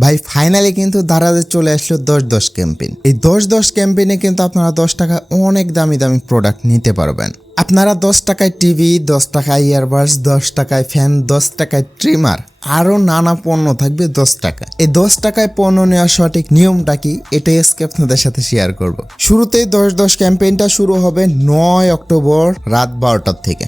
ভাই ফাইনালি কিন্তু দারাজে চলে আসলো দশ দশ ক্যাম্পেইন এই দশ দশ ক্যাম্পেইনে কিন্তু আপনারা দশ টাকা অনেক দামি দামি প্রোডাক্ট নিতে পারবেন। আপনারা দশ টাকায় টিভি দশ টাকায় ইয়ারবাডস দশ টাকায় ফ্যান দশ টাকায় ট্রিমার আরও নানা পণ্য থাকবে দশ টাকা। এই দশ টাকায় পণ্য নেওয়ার সঠিক নিয়মটা কি? এটাই আজকে আপনাদের সাথে শেয়ার করব। শুরুতেই দশ দশ ক্যাম্পেইনটা শুরু হবে নয় অক্টোবর রাত বারোটার থেকে।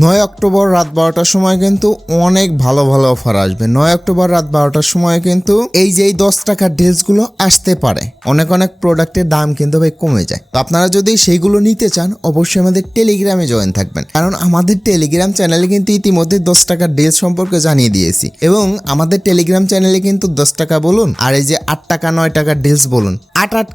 নয় অক্টোবর রাত বারোটার সময় কিন্তু অনেক ভালো ভালো অফার আসবে। নয় অক্টোবর রাত বারোটার সময় কিন্তু এই যে দশ টাকার ডিলসগুলো আসতে পারে, অনেক অনেক প্রোডাক্টের দাম কিন্তু ভাই কমে যায়। তো আপনারা যদি সেইগুলো নিতে চান, অবশ্যই আমাদের টেলিগ্রামে জয়েন থাকবেন। কারণ আমাদের টেলিগ্রাম চ্যানেলে কিন্তু ইতিমধ্যে দশ টাকার ডিল সম্পর্কে জানিয়ে দিয়েছি। এবং আমাদের টেলিগ্রাম চ্যানেলে কিন্তু দশ টাকা বলুন, আর এই যে আট টাকা, নয় টাকার ডিলস বলুন। আট আট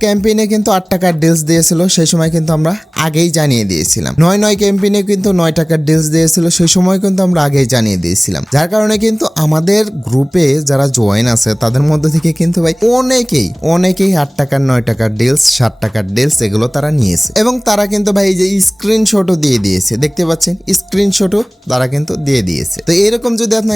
ক্যাম্পেইনে কিন্তু আট টাকার ডিলস দিয়েছিল, সেই সময় কিন্তু আমরা আগেই জানিয়ে দিয়েছিলাম। নয় নয় ক্যাম্পেইনে কিন্তু নয় টাকার ডিলস দিয়েছিল, সেই সময় কিন্তু আমরা আগেই জানিয়ে দিয়েছিলাম। যার কারণে কিন্তু আমাদের গ্রুপে যারা জয়েন আছে, তাদের মধ্যে থেকে কিন্তু ভাই অনেকেই অনেকেই আট টাকার নয় টাকার ডিলস ষাট টাকার ডিলস এগুলো তারা নিয়েছে। এবং তারা কিন্তু ভাই এই যে স্ক্রিনশটও দিয়ে দিয়েছে, দেখতে পাচ্ছেন? স্ক্রিনশটও তারা কিন্তু দিয়ে দিয়েছে। তো এরকম যদি আপনি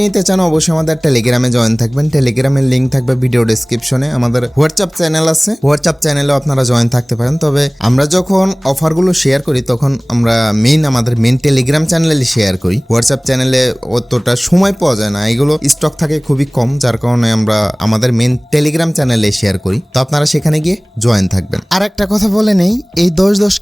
নিতে চান, অবশ্যই আমাদের টেলিগ্রামে জয়েন থাকবেন। টেলিগ্রামের লিঙ্ক থাকবে ভিডিও ডিসক্রিপশনে আমাদের হোয়াটসঅ্যাপ চ্যানেল আছে। হোয়াটসঅ্যাপ চ্যানেলেও আপনারা জয়েন থাকতে পারেন। তবে আমরা যখন অফারগুলো শেয়ার করি, তখন আমরা মেইন আমাদের মেইন টেলিগ্রাম চ্যানেলে শেয়ার করি। হোয়াটসঅ্যাপ চ্যানেলে অতটা সময় পাওয়া যায় না। এগুলো স্টক থাকে খুবই কম, যার কারণে আমরা আমাদের মেইন টেলিগ্রাম চ্যানেলে শেয়ার করি। তো আপনারা সেখানে গিয়ে জয়েন থাকবেন। আর একটা কথা বলে নেই, এই দশ দশ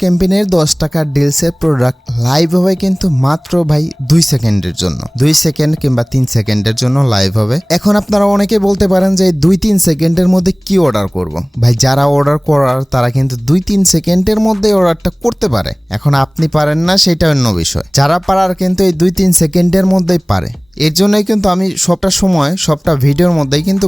ক্যাম্পেইনের দশ টাকার ডিলসের প্রোডাক্ট লাইভ হবে কিন্তু মাত্র ভাই দুই সেকেন্ডের জন্য। দুই সেকেন্ড কিংবা তিন সেকেন্ডের জন্য লাইভ হবে। এখন আপনারা অনেকে বলতে পারেন যে দুই তিন সেকেন্ডের মধ্যে কি অর্ডার করব। ভাই, যারা অর্ডার করার, তারা কিন্তু দুই তিন সেকেন্ডের মধ্যে অর্ডারটা করতে পারে। এখন আপনি পারেন না, সেটা অন্য বিষয়। যারা পারার কিন্তু এই দুই তিন সেকেন্ডের মধ্যেই পারে। এর জন্যই কিন্তু আমি সবটা সময়, সবটা ভিডিওর মধ্যেই কিন্তু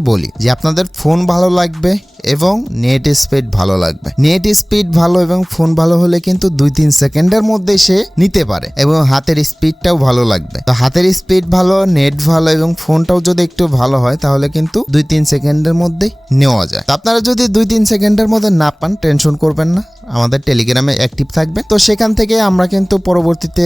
বলি যে আপনাদের ফোন ভালো লাগবে এবং নেট স্পিড ভালো লাগবে। নেট স্পিড ভালো এবং ফোন ভালো হলে কিন্তু দুই তিন সেকেন্ডের মধ্যে সে নিতে পারে এবং হাতের স্পিডটাও ভালো লাগবে। তো হাতের স্পিড ভালো, নেট ভালো এবং ফোনটাও যদি একটু ভালো হয় তাহলে কিন্তু দুই তিন সেকেন্ডের মধ্যেই নেওয়া যায়। আপনারা যদি দুই তিন সেকেন্ডের মধ্যে না পান, টেনশন করবেন না। আমাদের টেলিগ্রামে অ্যাক্টিভ থাকবে। তো সেখান থেকে আমরা কিন্তু পরবর্তীতে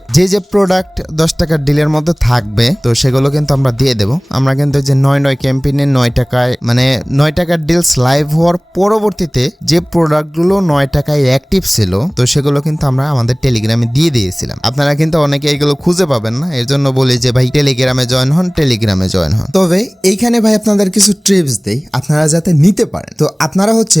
যে যে প্রোডাক্ট দশ টাকার ডিলের মধ্যে থাকবে, তো সেগুলো কিন্তু আমরা দিয়ে দেবো। আমরা কিন্তু যে নয় নয় ক্যাম্পেইনে নয় টাকায় মানে নয় টাকার ডিলস লাইভ হওয়ার পরবর্তীতে যে প্রোডাক্টগুলো নয় টাকায় অ্যাক্টিভ ছিল, তো সেগুলো কিন্তু আমরা আমাদের টেলিগ্রামে দিয়ে দিয়েছিলাম। আপনারা কিন্তু অনেকে এগুলো খুঁজে পাবেন না, এর জন্য বলি যে ভাই টেলিগ্রামে জয়েন হন টেলিগ্রামে জয়েন হন। তবে এইখানে ভাই আপনাদের কিছু ট্রিপস দেই, আপনারা যাতে নিতে পারেন। তো আপনারা হচ্ছে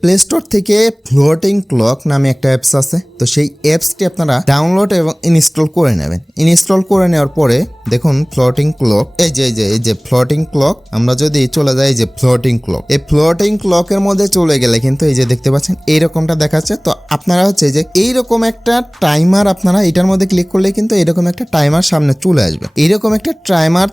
প্লে স্টোর থেকে ফ্লোটিং ক্লক নামে একটা অ্যাপস আছে। তো সেই অ্যাপসটি আপনারা ডাউনলোড এবং ইনস্টল করে নেবেন। ইনস্টল করে নেওয়ার পরে দেখুন ফ্লোটিং ক্লক এই যে এই যে এই যে ফ্লোটিং ক্লক আমরা যদি চলে যাই এই যে ফ্লোটিং ক্লক এই ফ্লোটিং ক্লকের মধ্যে চলে গেলে কিন্তু এই যে দেখতে পাচ্ছেন, এইরকমটা দেখাচ্ছে। তো আপনারা হচ্ছে যে এইরকম একটা টাইমার আপনারা এটার মধ্যে ক্লিক করলে কিন্তু এরকম একটা টাইমার সামনে চলে আসবে। এইরকম একটা টাইমার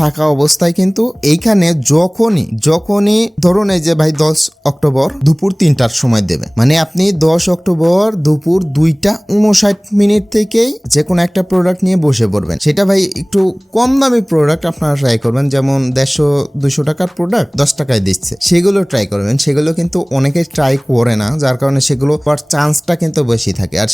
থাকা অবস্থায় কিন্তু এইখানে যখনই যখনই ধরুন এই যে ভাই দশ অক্টোবর দুপুর তিনটার সময় দেবে। মানে আপনি দশ অক্টোবর দুপুর দুইটা উনষাট মিনিট থেকেই যে কোনো একটা প্রোডাক্ট নিয়ে বসে পড়বেন। সেটা ভাই একটু কম দামি প্রোডাক্ট আপনারা ট্রাই করবেন, যেমন দেড়শো দুশো টাকার প্রোডাক্ট দশ টাকায় দিচ্ছে। সেগুলো ট্রাই করবেন। সেগুলো কিন্তু অনেকে ট্রাই করে না, যার কারণে সেগুলো পাওয়ার চান্সটা কিন্তু বেশি থাকে আর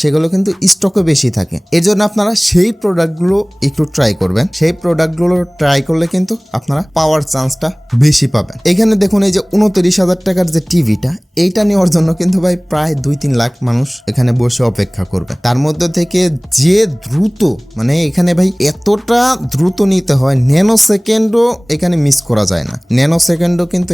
সেগুলো কিন্তু স্টকে বেশি থাকে। এর জন্য আপনারা সেই প্রোডাক্টগুলো একটু ট্রাই করবেন। সেই প্রোডাক্টগুলো ট্রাই করলে কিন্তু আপনারা পাওয়ার চান্সটা বেশি পাবেন। এখানে দেখুন এই যে উনত্রিশ হাজার টাকার যে টিভিটা এইটা নেওয়ার জন্য কিন্তু ভাই প্রায় দুই তিন লাখ মানুষ এখানে বসে অপেক্ষা করবে। তার মধ্যে থেকে যে দ্রুত মানে এখানে ভাই এতটা দ্রুত নিতে হয় ন্যানো সেকেন্ডও এখানে মিস করা যায় না। ন্যানো সেকেন্ডও কিন্তু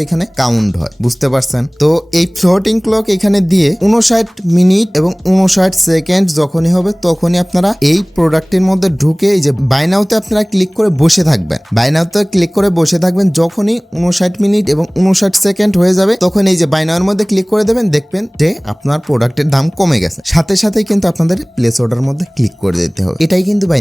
এখানে কাউন্ট হয়, বুঝতে পারছেন? তো এই ফ্লোটিং ক্লক এখানে দিয়ে উনষাট মিনিট এবং উনষাট সেকেন্ড যখনই হবে তখনই আপনারা এই প্রোডাক্টের মধ্যে ঢুকে এই যে বাইনাউতে আপনারা ক্লিক করে বসে থাকবেন। বাইনাউতে ক্লিক করে বসে থাকবেন যখনই উনষাট মিনিট এবং উনষাট সেকেন্ড হয়ে যাবে, তখন এই যে বাইনাওয়ের মধ্যে ক্লিক করে দেবেন, দেখবেন যে আপনার প্রোডাক্টের দাম কমে গেছে। সাথে সাথেই কিন্তু আপনাদের প্লেস অর্ডার মধ্যে ক্লিক করে দিতে হবে। এটাই কিন্তু বাই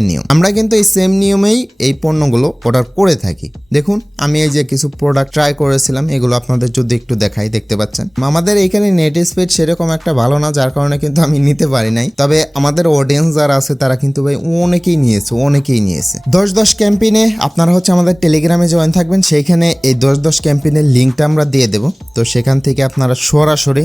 নিয়ম। আমরা কিন্তু এই সেম নিয়মেই এই পণ্যগুলো অর্ডার করে থাকি। দেখুন, আমি এই যে কিছু প্রোডাক্ট ট্রাই করেছিলাম, এগুলো আপনাদের যদি একটু দেখাই, দেখতে পাচ্ছেন? আমাদের এখানে নেট স্পিড সেরকম একটা ভালো না, যার কারণে কিন্তু আমি নিতে পারি নাই। তবে আমাদের অডিয়েন্স যারা আছে, তারা কিন্তু ভাই অনেকেই নিয়েছে অনেকেই নিয়েছে। দশ দশ ক্যাম্পেইনে আপনারা হচ্ছে আমাদের টেলিগ্রামে জয়েন থাকবেন। সেইখানে এই দশ দশ ক্যাম্পেইনের লিঙ্কটা আমরা দিয়ে দেবো। তো সেখান থেকে আপনারা সরাসরি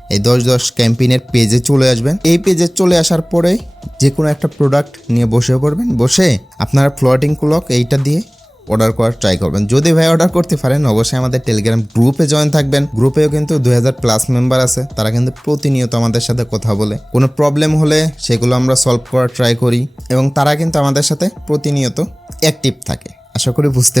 এই দশ দশ ক্যাম্পেইনের পেজে চলে আসবেন। এই পেজে চলে আসার পরে যে কোনো একটা প্রোডাক্ট নিয়ে বসে পড়বেন বসে আপনারা ফ্লোটিং ক্লক এইটা দিয়ে অর্ডার করার ট্রাই করবেন। যদি ভাই অর্ডার করতে পারেন, অবশ্যই আমাদের টেলিগ্রাম গ্রুপে জয়েন থাকবেন। গ্রুপেও কিন্তু দুই হাজার প্লাস মেম্বার আছে। তারা কিন্তু প্রতিনিয়ত আমাদের সাথে কথা বলে। কোনো প্রবলেম হলে সেগুলো আমরা সলভ করার ট্রাই করি এবং তারা কিন্তু আমাদের সাথে প্রতিনিয়ত অ্যাক্টিভ থাকে। আশা করি বুঝতে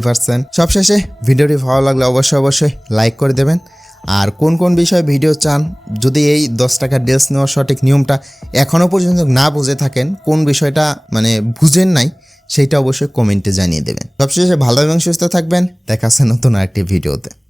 পারছেন। সবশেষে ভিডিওটি ভালো লাগলে অবশ্যই অবশ্যই লাইক করে দেবেন। আর কোন কোন বিষয়ে ভিডিও চান, যদি এই দশ টাকা ড্রেস নেওয়ার সঠিক নিয়মটা এখনও পর্যন্ত না বুঝে থাকেন, কোন বিষয়টা মানে বুঝেন নাই, সেইটা অবশ্যই কমেন্টে জানিয়ে দেবেন। সবশেষে ভালো এবং সুস্থ থাকবেন, দেখা হচ্ছে নতুন আরেকটি ভিডিওতে।